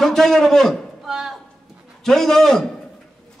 경찰 여러분, 저희는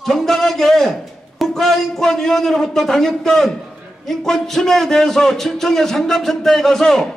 정당하게 국가인권위원회로부터 당했던 인권 침해에 대해서 7층의 상담센터에 가서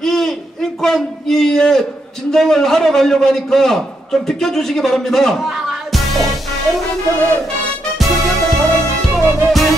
이 인권위의 진정을 하러 가려고 하니까 좀 비켜주시기 바랍니다.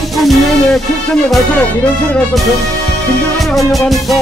인권위원회 7층에 가서 민원실에 가서 좀 진정하러 가려고 하니까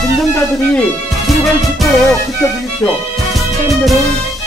진정자들이 출발 짓도록 비켜주십시오. 사람들은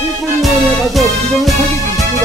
인권위원회에 가서 진정을 사기 있습니다.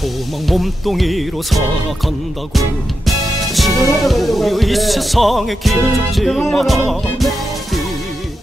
도망 몸뚱이로 살아간다고. 지구의 세상에 기죽지마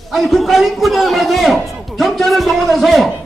아니 국가 인권위원회에서 경찰을 동원해서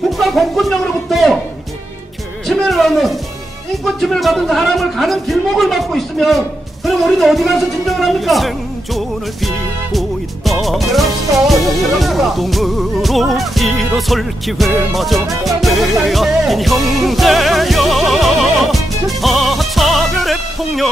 국가 공권력으로부터 침해를 하는 인권 침해를 받은 사람을 가는 길목을 막고 있으면 그럼 우리는 어디 가서 진정을 합니까? 그럽시다. 노동으로 일어설 기회마저 빼앗긴 형제여 다 차별의 폭력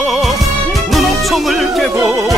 눈총을 깨고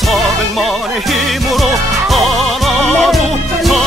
사백만의 힘으로 하나도 다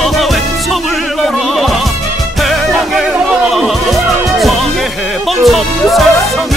해방의 나라 장의 해방 전 세상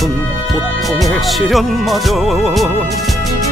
아픈 고통의 시련마저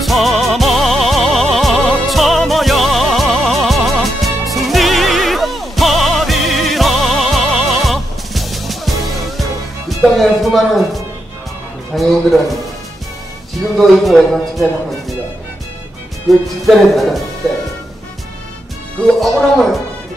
참아 참아야 승리하리라 이 땅의 수많은 장애인들은 지금도 이 사회에서 침해받고 있습니다. 그 집단에 따라 집단. 그 억울함을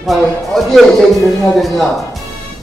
과연 어디에 얘기를 해야 되느냐.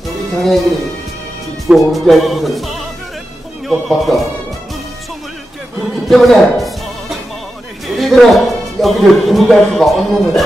우리 장애인들이 있고 의지할 곳은 것밖에 없습니다. 그렇기 때문에 우리들은 여기를 분리할 수가 없는 거다.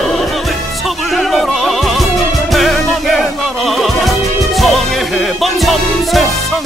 세상을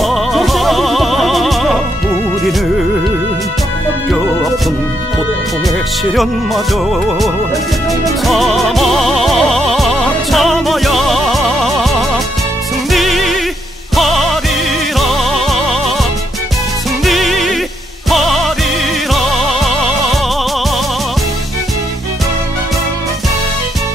아, 우리는 뼈아픈 고통의 시련마저